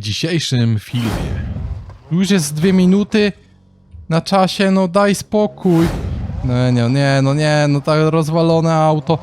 dzisiejszym filmie. Już jest dwie minuty na czasie, no daj spokój. No nie, nie, no nie, no tak rozwalone auto.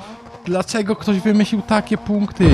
Dlaczego ktoś wymyślił takie punkty?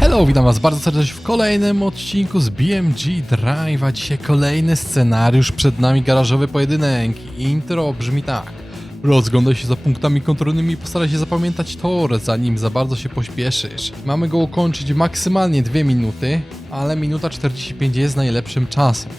Hello, witam was bardzo serdecznie w kolejnym odcinku z BMG Drive, a dzisiaj kolejny scenariusz, przed nami garażowy pojedynek. Intro brzmi tak. Rozglądaj się za punktami kontrolnymi i postaraj się zapamiętać tor, zanim za bardzo się pośpieszysz. Mamy go ukończyć maksymalnie 2 minuty, ale minuta 45 jest najlepszym czasem.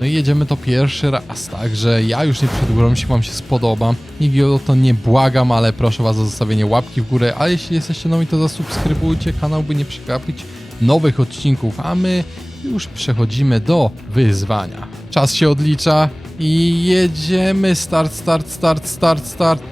No i jedziemy to pierwszy raz, także ja już nie przedłużam, jeśli wam się spodoba. Nigdy o to nie błagam, ale proszę was o zostawienie łapki w górę, a jeśli jesteście nowi, to zasubskrybujcie kanał, by nie przegapić nowych odcinków, a my już przechodzimy do wyzwania. Czas się odlicza i jedziemy, start, start, start, start, start.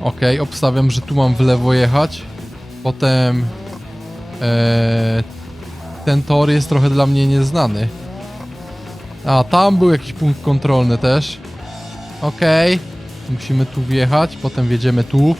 Okej, obstawiam, że tu mam w lewo jechać, potem... Eee, ten tor jest trochę dla mnie nieznany. A, tam był jakiś punkt kontrolny też. Okej. Musimy tu wjechać, potem wjedziemy tu.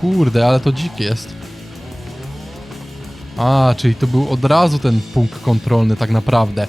Kurde, ale to dzik jest. A, czyli to był od razu ten punkt kontrolny tak naprawdę.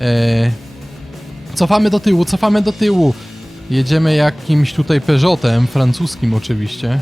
Eee, cofamy do tyłu, cofamy do tyłu. Jedziemy jakimś tutaj Peugeotem, francuskim oczywiście.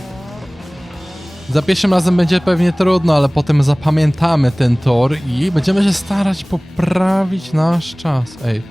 Za pierwszym razem będzie pewnie trudno, ale potem zapamiętamy ten tor i będziemy się starać poprawić nasz czas. Ej,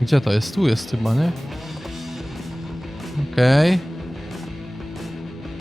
gdzie to jest? Tu jest chyba, nie? Okej.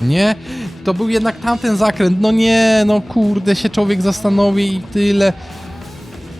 Nie, to był jednak tamten zakręt. No nie, no kurde, się człowiek zastanowi i tyle.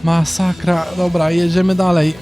Masakra. Dobra, jedziemy dalej.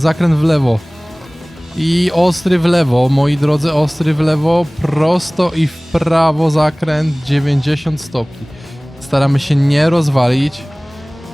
Zakręt w lewo. I ostry w lewo, moi drodzy, ostry w lewo, prosto i w prawo zakręt 90 stopni. Staramy się nie rozwalić,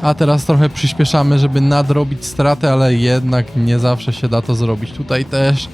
a teraz trochę przyspieszamy, żeby nadrobić stratę, ale jednak nie zawsze się da to zrobić. Tutaj też...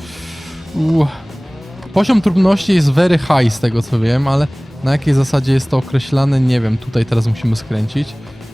Poziom trudności jest very high z tego co wiem, ale na jakiej zasadzie jest to określane, nie wiem. Tutaj teraz musimy skręcić.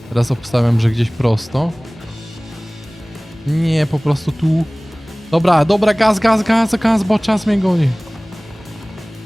Teraz obstawiam, że gdzieś prosto. Nie, po prostu tu Dobra, dobra, gaz, gaz, gaz, gaz, bo czas mnie goni.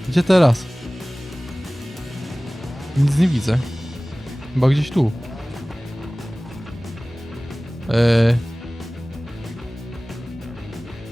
Gdzie teraz? Nic nie widzę. Chyba gdzieś tu. Eee...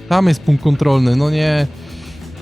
Tam jest punkt kontrolny, no nie.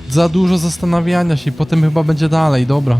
Za dużo zastanawiania się, potem chyba będzie dalej, dobra.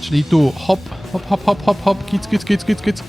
Czyli tu, hop, hop, hop, hop, hop, hop, kic, kic, kic, kic, kic.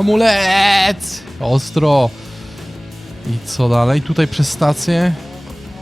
Amulet! Ostro. I co dalej? Tutaj przez stację.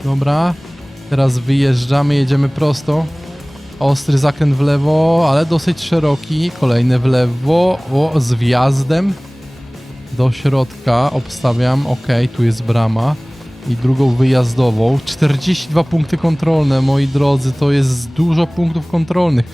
Dobra. Teraz wyjeżdżamy, jedziemy prosto. Ostry zakręt w lewo, ale dosyć szeroki. Kolejny w lewo. O, z wjazdem do środka. Obstawiam. Ok, tu jest brama. I drugą wyjazdową. 42 punkty kontrolne, moi drodzy. To jest dużo punktów kontrolnych.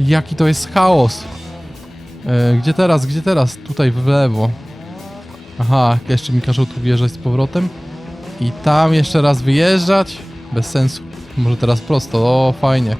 Jaki to jest chaos. E, gdzie teraz? Gdzie teraz? Tutaj w lewo. Aha, jeszcze mi każą tu wjeżdżać z powrotem. I tam jeszcze raz wyjeżdżać. Bez sensu. Może teraz prosto. O, fajnie.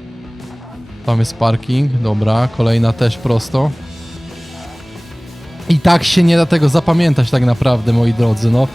Tam jest parking. Dobra, kolejna też prosto. I tak się nie da tego zapamiętać tak naprawdę, moi drodzy, no.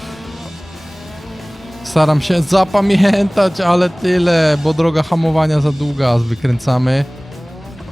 Staram się zapamiętać, ale tyle, bo droga hamowania za długa. Wykręcamy.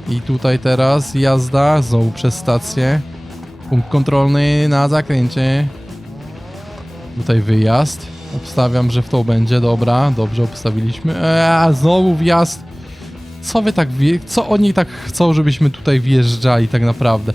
I tutaj teraz jazda, znowu przez stację. Punkt kontrolny na zakręcie. Tutaj wyjazd. Obstawiam, że w to będzie. Dobra, dobrze obstawiliśmy. Eee, znowu wjazd. Co wy tak wie... Co oni tak chcą, żebyśmy tutaj wjeżdżali tak naprawdę?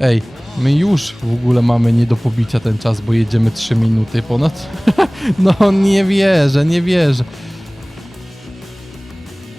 Ej, my już w ogóle mamy nie do pobicia ten czas, bo jedziemy 3 minuty ponad. no nie wierzę, nie wierzę.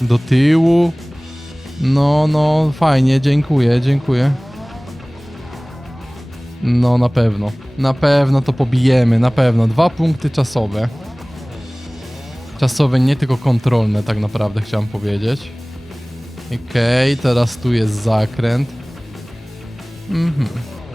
Do tyłu. No, no, fajnie, dziękuję, dziękuję. No na pewno. Na pewno to pobijemy, na pewno. Dwa punkty czasowe. Czasowe, nie tylko kontrolne tak naprawdę chciałem powiedzieć. Okej, okay, teraz tu jest zakręt. Mhm.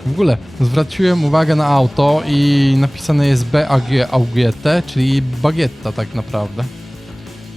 W ogóle zwróciłem uwagę na auto i napisane jest BAG Augiete, czyli bagietta tak naprawdę.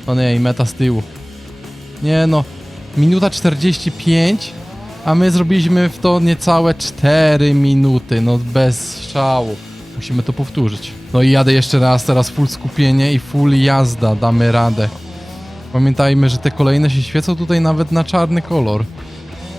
O nie, i meta z tyłu. Nie no, minuta 45 a my zrobiliśmy w to niecałe 4 minuty, no bez szału. Musimy to powtórzyć. No i jadę jeszcze raz, teraz full skupienie i full jazda, damy radę. Pamiętajmy, że te kolejne się świecą tutaj nawet na czarny kolor.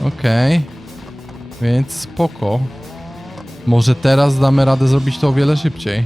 Okej. Okay. Więc spoko. Może teraz damy radę zrobić to o wiele szybciej.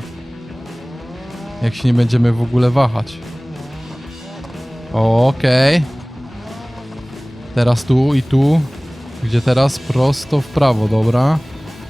Jak się nie będziemy w ogóle wahać. Okej. Teraz tu i tu. Gdzie teraz? Prosto w prawo, dobra.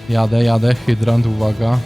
Jadę, jadę. Hydrant, uwaga.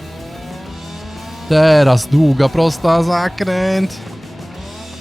Teraz długa, prosta, zakręt.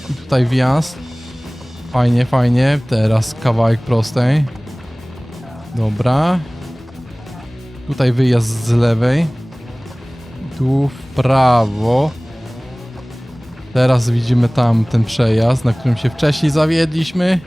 I tutaj wjazd. Fajnie, fajnie. Teraz kawałek prostej. Dobra. Tutaj wyjazd z lewej. Tu w prawo. Teraz widzimy tam ten przejazd, na którym się wcześniej zawiedliśmy.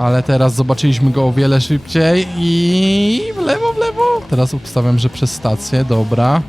Ale teraz zobaczyliśmy go o wiele szybciej i w lewo, w lewo. Teraz obstawiam, że przez stację, dobra.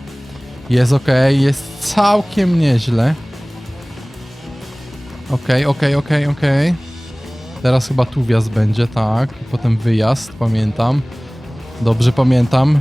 Jest ok, jest całkiem nieźle. Okej, okej, okej, okej. Teraz chyba tu wjazd będzie, tak. I potem wyjazd, pamiętam. Dobrze pamiętam.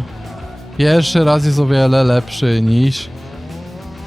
Pierwszy raz jest o wiele lepszy niż...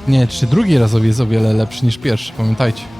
Nie, czy drugi raz jest o wiele lepszy niż pierwszy, pamiętajcie.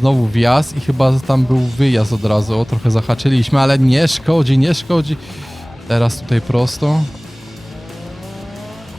Znowu wjazd i chyba tam był wyjazd od razu. O, trochę zahaczyliśmy, ale nie szkodzi, nie szkodzi. Teraz tutaj prosto.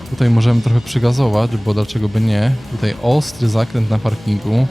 Tutaj możemy trochę przygazować, bo dlaczego by nie. Tutaj ostry zakręt na parkingu.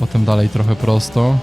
Potem dalej trochę prosto.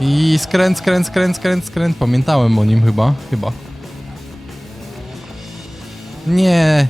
I skręt, skręt, skręt, skręt, skręt. Pamiętałem o nim chyba, chyba. Nie,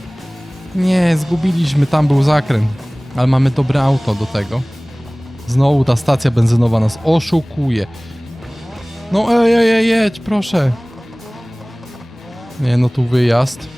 nie, zgubiliśmy, tam był zakręt. Ale mamy dobre auto do tego. Znowu ta stacja benzynowa nas oszukuje. No ej, ej, ej, jedź, proszę. Nie, no tu wyjazd.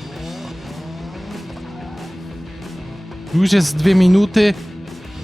Już jest dwie minuty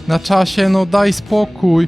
na czasie, no daj spokój.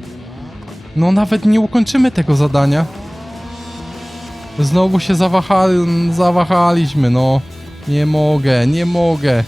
No nawet nie ukończymy tego zadania. Znowu się zawahali, zawahaliśmy, no. Nie mogę, nie mogę.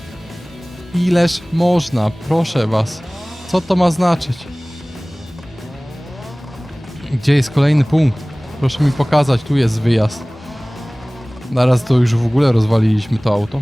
Ileż można, proszę was. Co to ma znaczyć? Gdzie jest kolejny punkt? Proszę mi pokazać, tu jest wyjazd. Naraz to już w ogóle rozwaliliśmy to auto.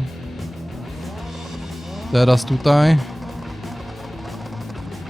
Teraz tutaj.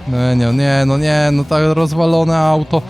No nie, nie, no nie, no tak rozwalone auto.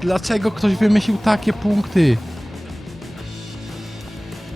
Dlaczego ktoś wymyślił takie punkty?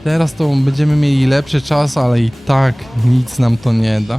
Teraz to będziemy mieli lepszy czas, ale i tak nic nam to nie da.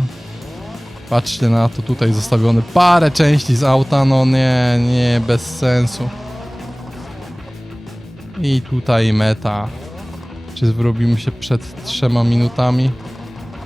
Patrzcie na to, tutaj zostawione parę części z auta, no nie, nie, bez sensu. I tutaj meta. Czy wyrobimy się przed trzema minutami?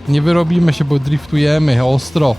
Nie wyrobimy się, bo driftujemy ostro.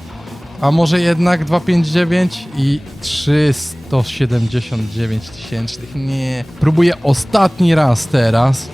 A może jednak 259 i 379 tysięcznych? Nie. Próbuję ostatni raz teraz.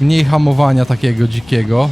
Mniej hamowania takiego dzikiego.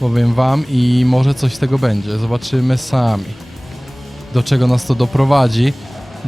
Powiem wam i może coś z tego będzie. Zobaczymy sami. Do czego nas to doprowadzi.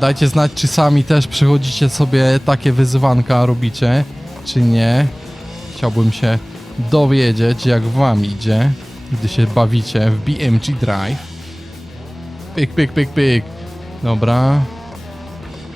Dajcie znać, czy sami też przychodzicie sobie takie wyzwanka robicie, czy nie. Chciałbym się dowiedzieć, jak wam idzie, gdy się bawicie w BMG Drive. Pyk, pyk, pyk, pyk. Dobra.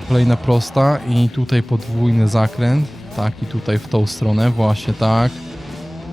Kolejna prosta i tutaj podwójny zakręt. Tak, i tutaj w tą stronę, właśnie tak.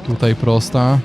Tutaj prosta.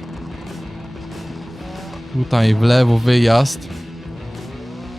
Tutaj w lewo wyjazd.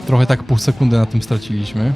Trochę tak pół sekundy na tym straciliśmy.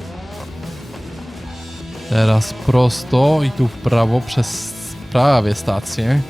Teraz prosto i tu w prawo przez prawie stację.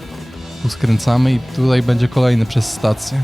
Tu skręcamy i tutaj będzie kolejny przez stację.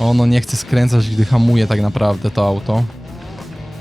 Ono nie chce skręcać, gdy hamuje tak naprawdę to auto.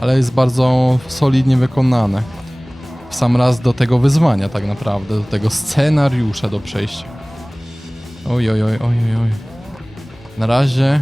Ale jest bardzo solidnie wykonane. W sam raz do tego wyzwania tak naprawdę, do tego scenariusza do przejścia. Oj, oj, oj, oj, oj. Na razie...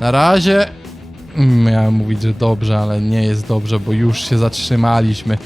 Na razie... Miałem mówić, że dobrze, ale nie jest dobrze, bo już się zatrzymaliśmy.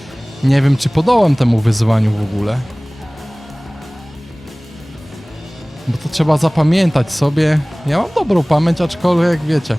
Nie wiem, czy podołam temu wyzwaniu w ogóle. Bo to trzeba zapamiętać sobie. Ja mam dobrą pamięć, aczkolwiek wiecie.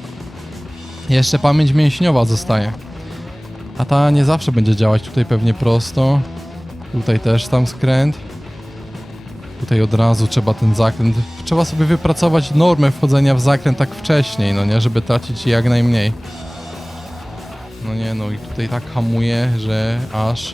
Jeszcze pamięć mięśniowa zostaje. A ta nie zawsze będzie działać. Tutaj pewnie prosto. Tutaj też tam skręt. Tutaj od razu trzeba ten zakręt. Trzeba sobie wypracować normę wchodzenia w zakręt tak wcześniej, no nie, żeby tracić jak najmniej. No nie, no i tutaj tak hamuje, że aż.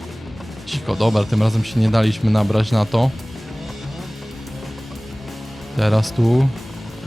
Cicho, dobra, tym razem się nie daliśmy nabrać na to. Teraz tu.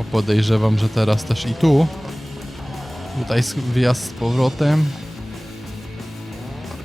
O, podejrzewam, że teraz też i tu. Tutaj wyjazd z powrotem.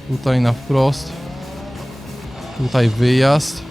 Tutaj na wprost. Tutaj wyjazd.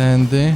Tędy.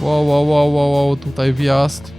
Wow, wow, wow, wow, wow, tutaj wjazd.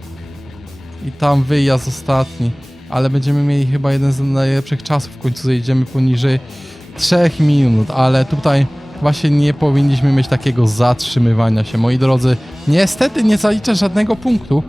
I tam wyjazd ostatni. Ale będziemy mieli chyba jeden z najlepszych czasów. W końcu zejdziemy poniżej 3 minut, ale tutaj właśnie nie powinniśmy mieć takiego zatrzymywania się. Moi drodzy, niestety nie zaliczę żadnego punktu,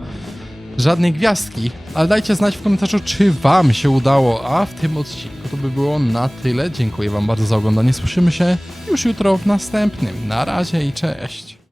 żadnej gwiazdki, ale dajcie znać w komentarzu, czy wam się udało, a w tym odcinku to by było na tyle. Dziękuję wam bardzo za oglądanie. Słyszymy się już jutro w następnym. Na razie i cześć.